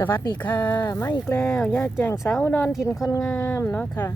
สวัสดีค่ะ มาอีกแล้วย่าแจงสาวนอนถิ่นคนงามเนาะค่ะ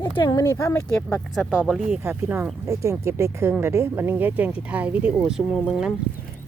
ย่าแจงมื้อนี้พามาเก็บบักสตรอเบอรี่ค่ะ พี่น้องได้แจงเก็บได้เครึ่งแล้วเด้บัดนี้ย่าแจงสิถ่ายวิดีโอซูโมเบิ่งนํ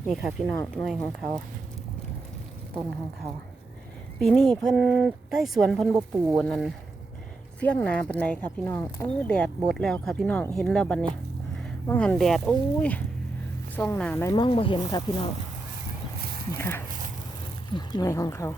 นี่ค่ะ พี่น้องหน่วยของเขา ต้นของเขา ปีนี้เพิ่นใต้สวนเพิ่นบ่ปูนั่นเฟี้ยงหนาปานใดค่ะ พี่น้องเออแดดบดแล้วค่ะ พี่น้องเห็นแล้วบัดนี้ว่างหันแดดโอ้ยส่องหนาไหนมองบ่เห็นค่ะ พี่น้องนี่ค่ะ หน่วยของเขา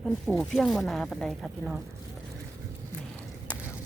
เป็นปูเพียงวนาปันใดครับพี่น้อง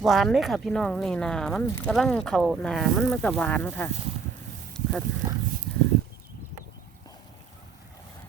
หวานเลยค่ะพี่น้องนี่นามันกำลังเขานามันมันจะหวานค่ะค่ะ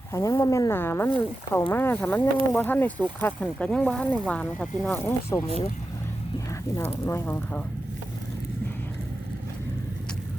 ถ้ายังบ่แม่นหนามันเข้ามาถ้ามันยังบ่ทันในสุกคักหันก็ยังบ่ทันในหวานค่ะพี่น้องยังสมอยู่พี่น้องน่วยของเขา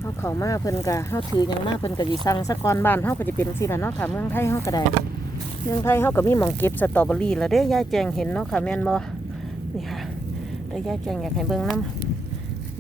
เฮาเข้ามาเพิ่นก็เฮาถือหยังมาเพิ่นก็สิสั่งสะกอนบ้านเฮาก็จะเป็นสิล่ะเนาะค่ะเมืองไทยเฮาก็ได้เมืองไทยเฮาก็มีหม่องเก็บสตรอเบอรี่แล้วเด้ยายแจงเห็นเนาะค่ะแม่นบ่นี่ค่ะแต่ยายแจงอยากให้เบิ่งนํ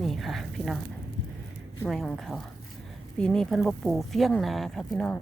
นี่ค่ะ พี่น้องหน่วยของเขาปีนี้เพิ่นบ่ปลูกเฟี้ยงนาค่ะพี่น้อง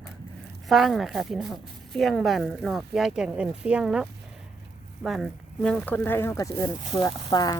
ฟางนะคะพี่น้องเฟี้ยงบ้านนอกยายแจงเอิ้นเฟี้ยงเนาะบ้านเมืองคนไทยเฮาก็จะเอิ้นเฟือฟาง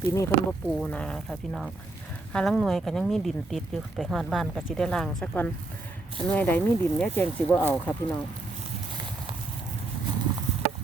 ปีนี้เพิ่นบ่ปูนาค่ะพี่น้อง หาลังหน่วยก็ยังมีดินติดอยู่ไปหอดบ้านก็สิได้ล้างสักก่อนหน่วยใดมีดินเนี่ยแจงสิบ่เอาครับพี่น้อง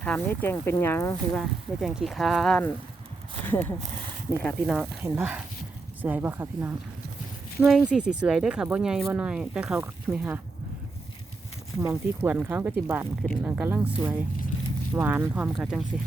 ถามเนี่ยแจงเป็นยังคือว่าเนี่ยแจงขี้ค้านนี่ค่ะพี่น้องเห็นปะสวยบ่ครับพี่น้องหน่วยสีสิสวยได้ค่ะบ่ใหญ่บ่น้อย แต่เขานี่ค่ะมองที่ขวนเขาก็จะบานขึ้นอันกำลังสวย หวานพร้อมค่ะจังสิ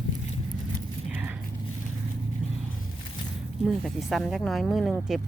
มือกับสิสั้นจักน้อยมือหนึ่งเจ็บ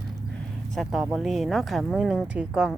สตรอเบอรี่เนาะค่ะ มือหนึ่งถือกล้อง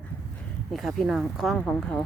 นี่ค่ะพี่น้องคล้องของเขา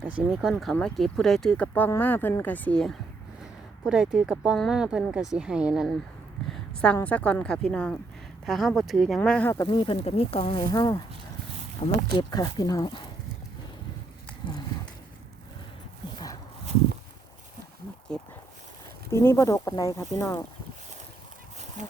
กสิมีคนเขามาเก็บผู้ใดถือกระป๋องมาเพิ่นกสิผู้ใดถือกระป๋องมาเพิ่นกสิให้นั่นสั่งซะก่อนค่ะพี่น้อง ถ้าเฮาบ่ถือหยังมาเฮาก็มีเพิ่นก็มีกล่องให้าเขามาเก็บค่ะพี่น้องอืมนี่ค่ะมาเก็บปีนี้บ่ดกปานใดค่ะพี่น้อง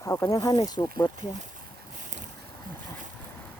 เขาก็ยังให้ในสูบเบิดเพียง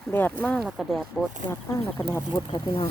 แดดมากแล้วก็แดดบดแดดมากแล้วก็แดดบดค่ะพี่น้อง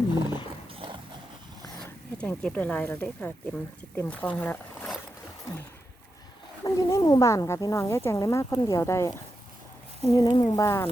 อืมให้แจงเก็บได้หลายแล้วเด้ค่ะเต็มสิเต็มกล่องแล้ว มันอยู่ในหมู่บ้านค่ะพี่น้องยาแจงเลยมากคนเดียวได้ มันอยู่ในหมู่บ้าน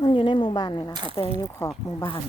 มันอยู่ในหมู่บ้านนี่นะคะแต่อยู่ขอบหมู่บ้าน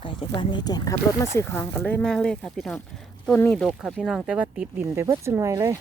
ไกลจากบ้านนี้แจงขับรถมาซื้อของกันเลยมากเลยค่ะพี่น้อง ต้นนี้ดกค่ะพี่น้องแต่ว่าติดดินไปเบิดสนวยเลย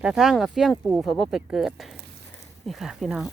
แต่ทางกับเฟี้ยงปูเผื่อว่าไปเกิด นี่ค่ะ พี่น้อง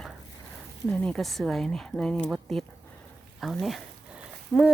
เนยนี่ก็สวยนี่เนยนี่ว่าติด เอาเนี่ยมือ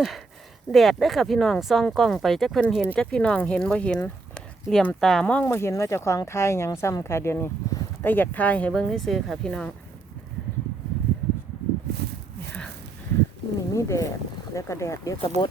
แดดเด้ค่ะพี่น้องซองกล้องไปจักเพิ่นเห็นจักพี่น้องเห็นบ่เห็นเหลี่ยมตามองบ่เห็นว่าจะคลองทายยังซ้ำค่ะเดี๋ยวนี้ แต่อยากทายให้เบิ่งให้ซื้อค่ะพี่น้องนี่ค่ะมือนี่แดดแล้วก็แดดเดี๋ยวกระบด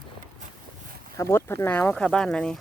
ขบดพัดหนาวค่ะบ้านนะนี่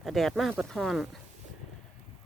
แต่แดดมากปดฮ้อน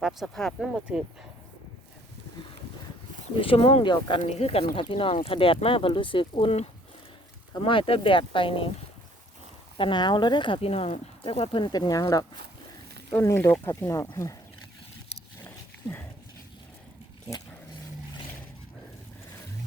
ปรับสภาพนั่งบ่ถืออยู่ชั่วโมงเดียวกันนี่คือกันค่ะพี่น้อง ถ้าแดดมากบ่รู้สึกอุ่นถ้าม้อยแต่แดดไปนี่ก็หนาวแล้วเด้อค่ะพี่น้องแต่ว่าเพิ่นเป็นยังดอก ต้นนี้ดกค่ะพี่น้องเก็บ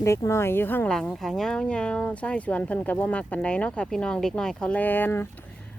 เด็กน้อยอยู่ข้างหลังค่ะเงาเงาใส่สวนเพิ่นกระบ่มักปันใดเนาะค่ะ พี่น้องเด็กน้อยเขาแลน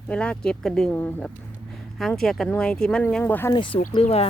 เวลาเก็บกระดึงแบบหางเทียกันหน่วยที่มันยังบ่ทันได้สุกหรือว่า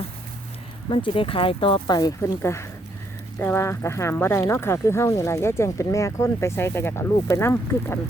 มันจะได้ขายต่อไปเพิ่นก็แต่ว่าก็ห้ามบ่ได้เนาะค่ะ คือเฮานี่แหละยาแจงเป็นแม่คนไปใส่ก็อยากเอาลูกไปนํคือกัน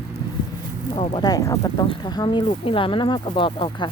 เอาบ่ได้เฮาก็ต้องถ้าเฮามีลูกมีหลานมันนำเฮาก็บอกเอาค่ะ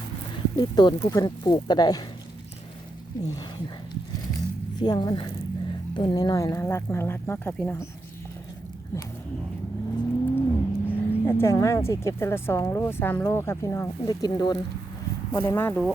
หรือต้นผู้เพิ่นปลูกก็ได้นี่เฟียงมันต้นน้อยๆน่ารักน่ารักเนาะค่ะพี่น้อง ถ้าแจงมากสิเก็บแต่ละสองโลสามโลค่ะพี่น้องได้กินโดนบได้มาดู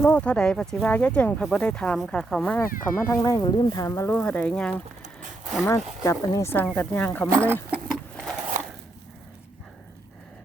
โลเท่าใดปัจจุบันยะแจงค่ะบ่ได้ถามค่ะ เขามาเขามาทางในบ่ลืมถามว่าโลเท่าใดยังเขามาจับอันนี้สั่งกันยังเขามาเลย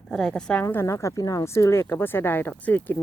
เท่าใดก็สั่งเถอะเนาะค่ะพี่น้องซื้อเลขก็บ่เสียดายดอกซื้อกิน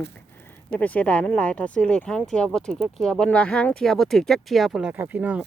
อย่าไปเสียดายมันหลายถ้าซื้อเลขห้างเทียวบ่ถือจักเทียบนว่าห้างเทียวบ่ถือจักเทียพุ่นล่ะค่ะพี่น้อง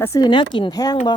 ถ้าซื้อเนี้ยกินแพงบ่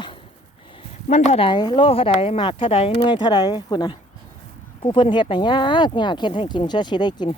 มันเท่าใดโลเท่าใดหมากเท่าใดหน่วยเท่าใดคุณน่ะผู้เพิ่นเฮ็ดน่ะยากยากเฮ็ดให้กินเชื่อสิได้กิน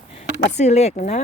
บัดซื้อเลขนะ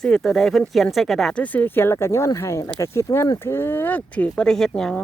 ซื้อตัวใดเพิ่นเขียนใส่กระดาษซื้อเขียนแล้วก็ย้อนให้แล้วก็คิดเงินถือถือบ่ได้เฮ็ดหยัง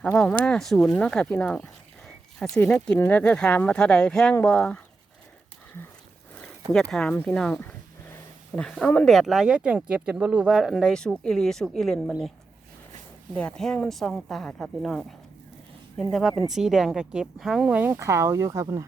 เอาเว้ามาศูนย์เนาะค่ะพี่น้องถ้าซื้อเนี่ยกินแล้วจะถามว่าเท่าใดแพงบ่อย่าถามพี่น้อง นะเอามันแดดหลายอยะแจ้งเก็บจนบ่รู้ว่าอันใดสุกอีลีสุกอีเลนบัดนี้แดดแห้งมันส่องตาครับพี่น้อง เห็นแต่ว่าเป็นสีแดงก็เก็บหางหน่วยยังขาวอยู่ครับพุ่นนะ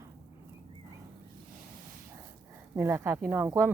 นี่แหละค่ะพี่น้องความ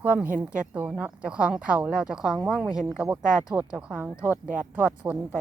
ความเห็นแก่ตัวเนาะเจ้าของเถ่าแล้วเจ้าของมองไม่เห็นกับบกล้าโทษเจ้าของโทษแดดโทษฝนไป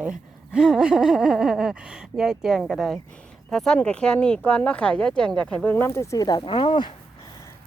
ย่ายแจงก็ได้ถ้าสั้นก็แค่นี้ก่อนเนาะค่ะย่ายแจงอยากให้เบิ่งน้ำซื่อๆดอกเอ้า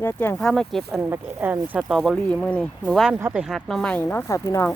ยายแจงพามาเก็บอันบักอันสตรอเบอรี่มือนี้มื้อว่านพาไปหักหน่อไม้เนาะค่ะพี่น้อง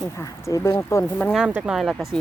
นี่ค่ะจะเบิ่งต้นที่มันงามจักหน่อยละก็สิ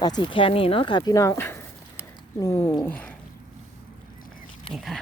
ก็สีแค่นี้เนาะค่ะพี่น้องนี่นี่ค่ะ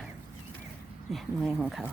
นี่หน่วยของเขา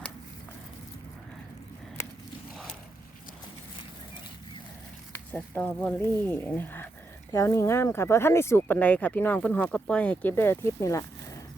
สตรอเบอรี่นะคะแถวนี้งามค่ะเพราะท่านได้สุกปันใดค่ะพี่น้องเพิ่นหอกก็ปล่อยให้เก็บได้อาทิตย์นี่แหละ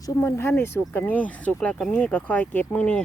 ซุมมันท่านได้สุกกับมีสุกแล้วกับมีก็คอยเก็บมือนี้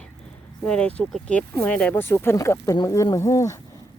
เมื่อใดสุกก็เก็บเมื่อใดบ่สุกเพิ่นก็เป็นมืออื่นมือฮื้อ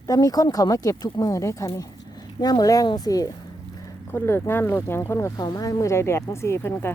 แต่มีคนเขามาเก็บทุกมือได้ค่ะนี่ย่ามือแรงสิคนเลิกงานเลิกหยังคนกับเขามามือใดแดดจังซี่เพิ่นก็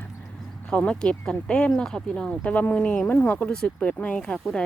เขามาเก็บกันเต็มนะคะพี่น้อง แต่ว่ามือนี้มันหัวก็รู้สึกเปิดใหม่ค่ะ ผู้ใด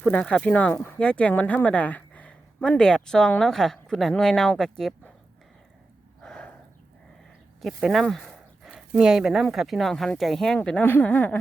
ผู้นะค่ะพี่น้องย่าแจงมันธรรมดา มันแดดซองเนาะค่ะผู้น่ะหน่วยเนาก็เก็บ เก็บไปน้ำ เมียไปน้ำค่ะพี่น้องหันใจแห้งไปน้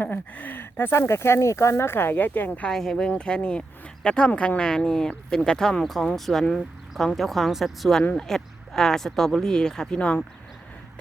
ำถ้าสั้นก็แค่นี้ก่อนเนาะค่ะย่าแจงทายให้เบิ่งแค่นี้ กระท่อมข้างนานี่เป็นกระท่อมของสวนของเจ้าของสัดสวนแอดอ่าสตรอเบอรี่ค่ะ พี่น้อง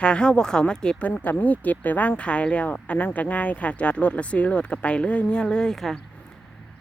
ถ้าเฮาบ่เขามาเก็บเพิ่นก็มีเก็บไปว่างขายแล้ว อันนั้นก็ง่ายค่ะ จอดรถแล้วซื้อรถก็ไปเลยเมียเลยค่ะ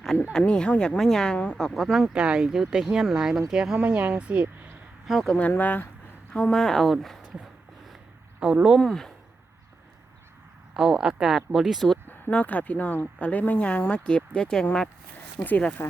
อันอันนี้เฮาอยากมายางออกกำลังกายอยู่แต่เฮียนหลายบางเทีเฮามายางสิเฮาก็เหมือนว่าเฮามาเอา เอาล้ม เอาอากาศบริสุทธิ์นอกค่ะพี่น้องก็เลยมายางมาเก็บยาแจงมักจังซี่ละค่ะ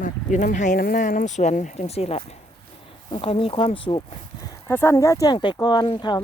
มักอยู่น้ำไห้น้ำหน้าน้ำสวนจังซี่ละมันค่อยมีความสุขถ้าสั้นยาแจงไปก่อนค่ะ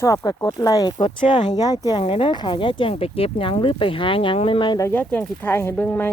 ชอบก็กดไลค์กดแชร์ให้ย่าแจงเลยเด้อค่ะย่าแจงไปเก็บหยังหรือไปหาหยังใหม่แล้วย่าแจงสิทายให้เบิ่งใหม่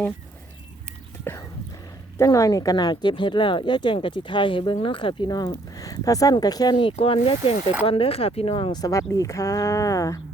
จังหน่อยนี่ก็น่าเก็บเห็ดแล้วย่าแจงก็สิทายให้เบิ่งเนาะค่ะพี่น้อง ถ้าสั้นก็แค่นี้ก่อนย่าแจงไปก่อนเด้อค่ะพี่น้อง สวัสดีค่ะ